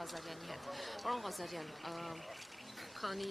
Ղազարյանի հետ։ Պարոն Ղազարյան, քանի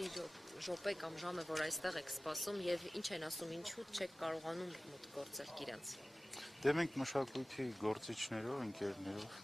րոպե կամ ժամ է, որ այստեղ եք սպասում եւ ինչ են ասում, ինչու չեք կարողանում մոտ գործել իրենց։ Դե մենք մշակույթի գործիչներով, ընկերներով,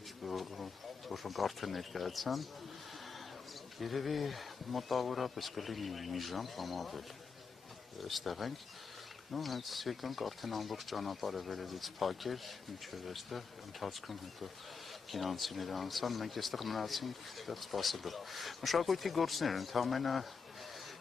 որոնք արդեն ներկայացան, երևի մոտավորապես կլինի մի ժամ կամ ավել։ Այստեղ ենք Ну, հենց եկանք արդեն ամբողջ ճանապարհը վերևից փակեր, ինչև այստեղ ընթացքում հետո գինանցիները անցան, մենք այստեղ մնացինք այդտեղ սպասելով։ Մշակույթի գործներ, ընդհանրապես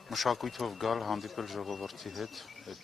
մշակույթով գալ, հանդիպել ժողովրդի հետ, այդ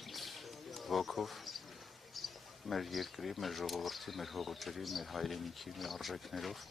ոգով մեր երկրի, մեր ժողովրդի, մեր հողոջերի, մեր հայրենիքի, մեր արժեքներով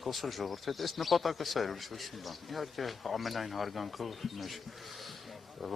խոսել ժողովրդի հետ, այս նպատակը սա էր, ուրիշ ոչ բան։ Իհարկե ամենայն հարգանքով մեր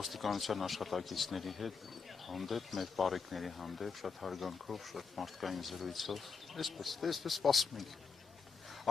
ոստիկանության աշխատակիցների հետ հանդեպ, մեր բարեկների հանդեպ շատ հարգանքով, շատ մարդկային զրույցով, այսպես, այսպես սպասում ենք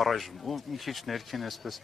առայժմ ու մի քիչ ներքին այսպես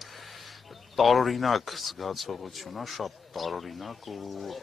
տարօրինակ զգացողություն է, շատ տարօրինակ ու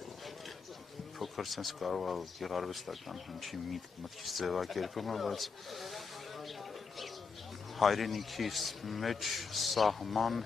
փոքր sense կարող է գեղարվեստական հնչի մտքից ձևակերպումը, բայց հայրենիքիս մեջ սահման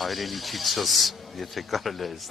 հայրենիքիցս եթե կարելի է այս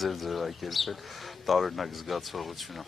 ձև ձևակերպել, տարօրինակ զգացողությունը։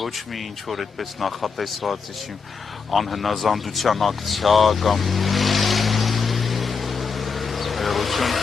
Ոչ մի ինչ որ այդպես նախատեսված իմ անհնազանդության ակցիա կամ երևություն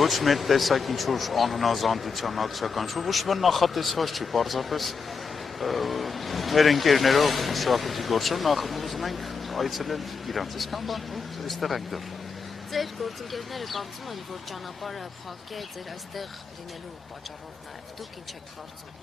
ոչ մեր տեսակ ինչ որ անհնազանդության ակցիա կամ ոչ մի նախատեսված չի, պարզապես մեր ընկերներով շահույթի գործով նախ ուզում ենք այցելել իրանց, այսքան բան, այստեղ ենք դեռ ձեր գործընկերները կարծում են, որ ճանապարհը փակ է ձեր այստեղ լինելու պատճառով նաև։ Դուք ինչ եք կարծում։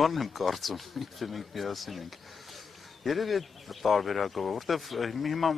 Բան եմ կարծում, ինչ մենք միասին ենք։ Երևի տարբերակով, որտեվ հիմա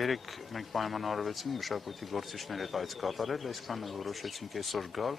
երեք մենք պայմանավորվեցինք մշակույթի գործիչների հետ այց կատարել, այսքան որոշեցինք այսօր գալ,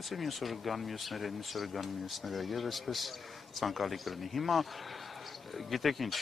ոսի մյուս օրը գան մյուսները, մյուս օրը գան մյուսները եւ այսպես ցանկալի կլինի։ Հիմա գիտեք ինչ,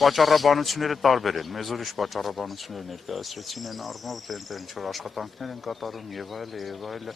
պատճառաբանությունները տարբեր են։ Մեզ ուրիշ պատճառաբանություններ ներկայացրեցին այն առումով, թե այնտեղ ինչ որ աշխատանքներ են կատարում եւ այլը եւ այլը։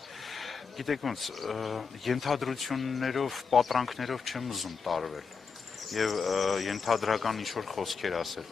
Գիտեք ոնց, ենթադրություններով, պատրանքներով չեմ ուզում տարվել եւ ենթադրական ինչ որ խոսքեր ասել։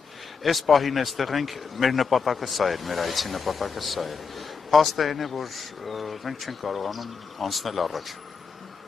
Այս պահին այստեղ ենք, մեր նպատակը սա էր, մեր այցի նպատակը սա էր։ Փաստը այն է, որ մենք չենք կարողանում անցնել առաջ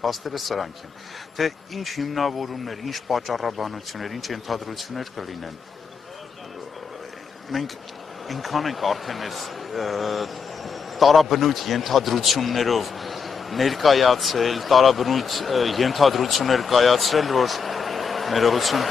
փաստերը սրանք են թե ինչ հիմնավորումներ, ինչ պատճառաբանություններ, ինչ ենթադրություններ կլինեն մենք ինքան ենք արդեն այս տարաբնույթ ենթադրություններով ներկայացել, տարաբնույթ ենթադրություններ կայացրել, որ ներողություն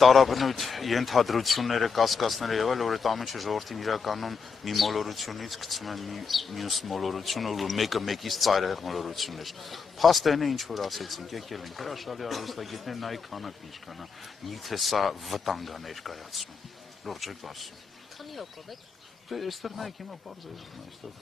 տարաբնույթ ենթադրությունները, կասկածները եւ այլ, որ այդ ամենը ժողովրդին իրականում մի մոլորությունից գցում է մի մյուս մոլորություն, որ մեկը մեկից ծայրահեղ մոլորություն էր։ Փաստը այն է, ինչ որ ասեցինք, եկել ենք հրաշալի արվեստագետներ նայ քանակ ինչքան է։ Միթե սա վտանգ է ներկայացնում։ Լուրջ եք ասում։ Քանի հոգով եք։ Դե այստեղ նայեք հիմա բարձր է, այստեղ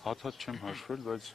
հաթաթ չեմ հաշվել, բայց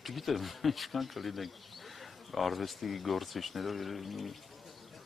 չգիտեմ, ինչքան կլինենք արվեստի գործիչներով երևի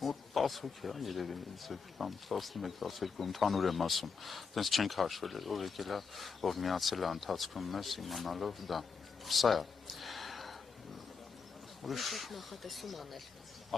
մոտ 10 հոգի է երևի կամ 11-12 ընդհանուր եմ ասում այտենց չենք հաշվել ով եկել է ով միացել է ընթացքում մեզ իմանալով դա սա է ուրիշ նախատեսում անել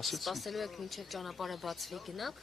ասեցի սպասելու եք մինչև ճանապարհը բացվի գնաք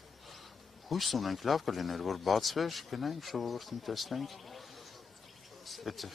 հույս ունենք լավ կլիներ որ բացվեր գնանք ժողովրդին տեսնենք այդ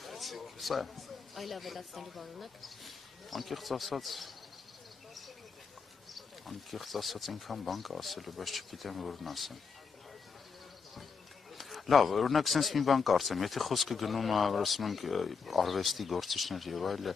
սա այլ ավելացնելու բան ունեք անկեղծ ասած անկեղծ ասած այնքան բան կա ասելու, բայց չգիտեմ որն ասեմ։ Լավ, օրինակ sense մի բան կարծեմ, եթե խոսքը գնում է, ասում ենք արվեստի գործիչներ եւ այլը,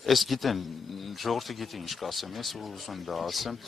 Ես գիտեն, ժողովուրդը գիտի ինչ կասեմ, ես ուզում դա ասեմ։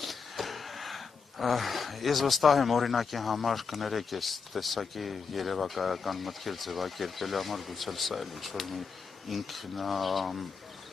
Ես վստահ եմ օրինակի համար կներեք ես տեսակի երևակայական մտքեր ձևակերպելու համար գուցե սա էլ ինչ որ մի ինքնա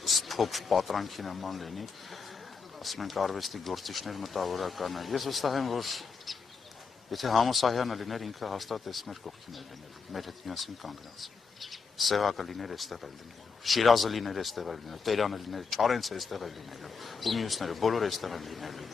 սփոփ պատրանքի նման լինի, ասում ենք արվեստի գործիչներ մտավորական է։ Ես վստահ եմ, որ եթե Համոսահյանը լիներ, ինքը հաստատ էս մեր կողքին էր լինել, մեր հետ միասին կանգնած։ Սևակը լիներ այստեղ էլ լինել, Շիրազը լիներ այստեղ էլ լինել, Տերյանը լիներ, Չարենցը այստեղ էլ լինել ու մյուսները բոլորը այստեղ են լինելու։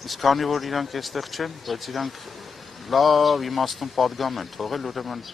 Իսկ քանի որ իրանք այստեղ չեն, բայց իրանք լավ իմաստուն падգամ են թողել, ուրեմն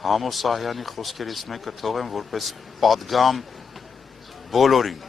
Համոսահյանի խոսքերից մեկը թողեմ որպես падգամ բոլորին։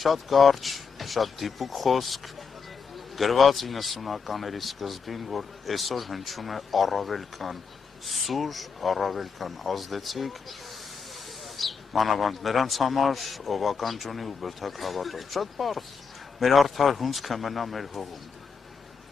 Շատ կարճ, շատ դիպուկ խոսք գրված 90-ականների սկզբին, որ այսօր հնչում է առավել քան սուր, առավել քան ազդեցիկ մանավանդ նրանց համար ովական ջունի ու բրթակ հավատով։ Շատ բարձ Մեր արդար հունցքը մնա մեր հողում։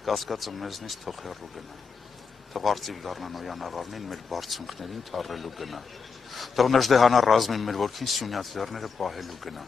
Կասկածը մեզնից թող հեռու գնա։ Թող արծիվ դառնան օյան աղավնին մեր բարձունքներին թարելու գնա։ Տռնժդեհանա ռազմի մեր ворքին սյունյաձեռները պահելու գնա։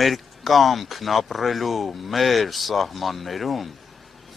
Մեր կամքն ապրելու մեր սահմաններում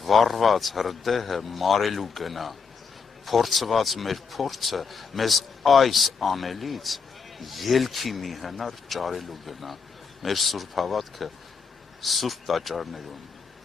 վառված հրդեհը մարելու գնա։ Փորձված մեր փորձը մեզ այս անելից ելքի մի հնար ճարելու գնա։ Մեր սուրբ հավատքը սուրբ տաճարներում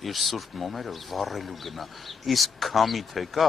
իր սուրբ մոմերը վառելու գնա։ Իսկ քամի թե կա,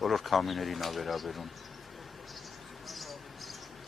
բոլոր քամիներին ա վերաբերում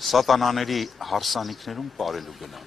սատանաների հարսանիքներում ապարելու գնա։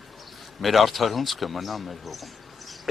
Մեր արթարունցքը մնա մեր հողում։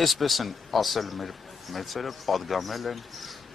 Այսպես են ասել մեր մեծերը, падգամել են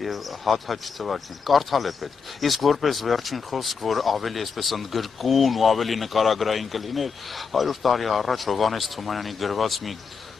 եւ հաթաճ թվարկին։ Կարդալ է պետք։ Իսկ որպես վերջին խոսք, որ ավելի այսպես ընդգրկուն ու ավելի նկարագրային կլիներ, 100 տարի առաջ Հովանես Թումանյանի գրված մի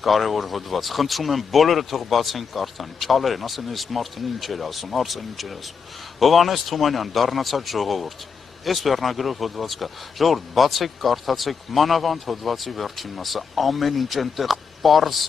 կարևոր հոդված։ Խնդրում եմ բոլորը թող բացեն կարդան, չալերեն, ասեն այս մարդն ինչ էր ասում, արծեն ինչ էր ասում։ Հովանես Թումանյան դառնացած ժողովուրդ Այս վերնագրով հոդված կա։ Ժողովուրդ, բացեք, կարդացեք մանավանդ հոդվածի վերջին մասը։ Ամեն ինչ այնտեղ པարզ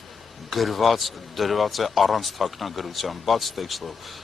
գրված, դրված է առանց թակնագրության, բաց տեքստով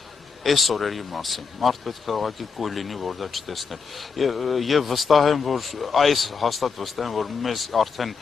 այս օրերի մասին։ Մարդ պետք է ուղղակի կույր լինի, որ դա չտեսներ։ Եվ եւ վստահ եմ, որ այս հաստատ վստահ եմ, որ մեզ արդեն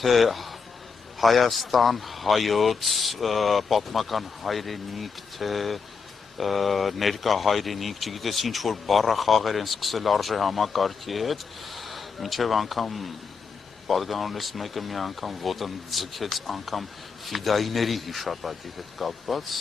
թե Հայաստան, հայոց պատմական հայրենիք, թե ներկա հայրենիք, չգիտես ինչ որ բառախաղեր են սկսել արժե համակարգի հետ, մինչև անգամ պատգանոնից մեկը մի անգամ ոտնդ ձգեց անգամ ֆիդայիների հիշատակի հետ կապված,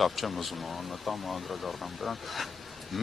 լավ չեմ ուզում անտամ անդրադառնամ դրան,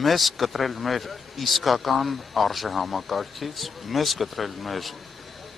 մեզ կտրել մեր իսկական արժե համակարգից, մեզ կտրել մեր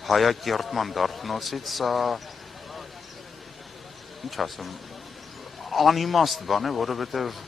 հայակերտման դարբնոցից սա ինչ ասեմ անիմաստ բան է, որովհետև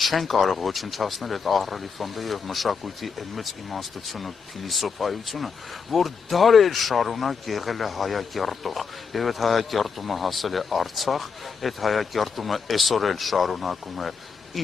չեն կարող ոչնչացնել այդ ահռելի ֆոնդը եւ մշակույթի այն մեծ իմաստությունը, փիլիսոփայությունը, որ դարեր շարունակ եղել է հայակերտող եւ այդ հայակերտումը հասել է Արցախ, այդ հայակերտումը այսօր էլ շարունակում է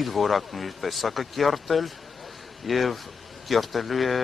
իր որակն ու իր տեսակը կերտել եւ կերտելու է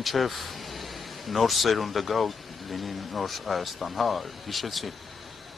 ինչեւ նոր սերունդը գա լինի նոր Հայաստան։ Հա, հիշեցի։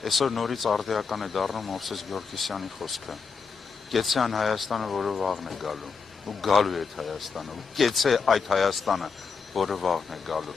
Այսօր նորից արդիական է դառնում Մովսես Գյորգիսյանի խոսքը։ Կեցյան Հայաստանը, որը վաղն է գալու, ու գալու է այդ Հայաստանը, ու կեցե այդ Հայաստանը, որը վաղն է գալու։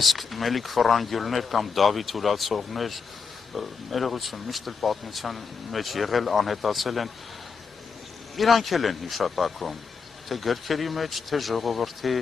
Իսկ Մելիք Ֆրանգյուլներ կամ Դավիթ Ուրացողներ ներողություն, միշտ էլ պատմության մեջ եղել անհետացել են իրանք էլ են հիշատակում, թե գրքերի մեջ, թե ժողովրդի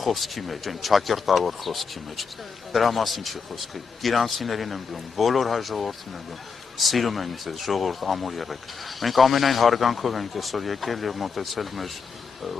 խոսքի մեջ, այն ճակերտավոր խոսքի մեջ։ Դրա մասին չի խոսքը։ Գիրանցիներին եմ դնում, բոլոր հայ ժողովրդին եմ դնում։ Սիրում ենք ձեզ, ժողովուրդ ամուր եղեք։ Մենք ամենայն հարգանքով ենք այսօր եկել եւ մտածել մեր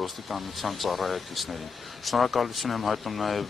ոստիկանության ծառայակիցներին։ Շնորհակալություն եմ հայտնում նաեւ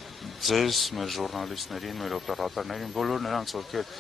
ձեզ, մեր ժուրնալիստներին, մեր օպերատորներին, բոլոր նրանց, ովքեր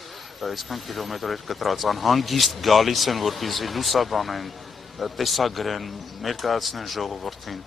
այսքան կիլոմետրեր կտրած անհանգիստ գալիս են, որպեսզի լուսաբանեն, տեսագրեն, ներկայացնեն ժողովրդին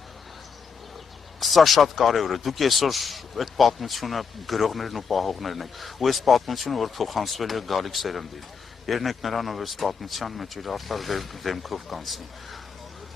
Սա շատ կարևոր է։ Դուք այսօր այդ պատմությունը գրողներն ու պահողներն եք, ու այս պատմությունը, որ փոխանցվել է գալիք սերնդին։ Երնեք նրանով այս պատմության մեջ իր արդար դեմքով կանցնի։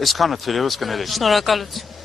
Այսքանը թերևս կներեք։ Շնորհակալություն։